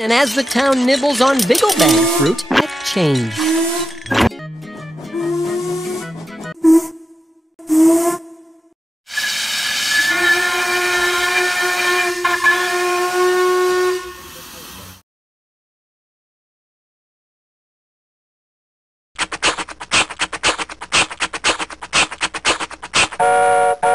And as the town nibbles on Bigglebang fruit, it change.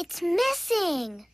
It's missing.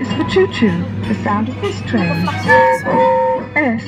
Is for choo-choo, the sound of this train. S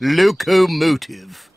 Locomotive.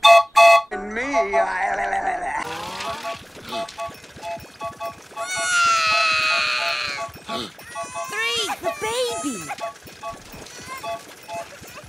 Three, the baby.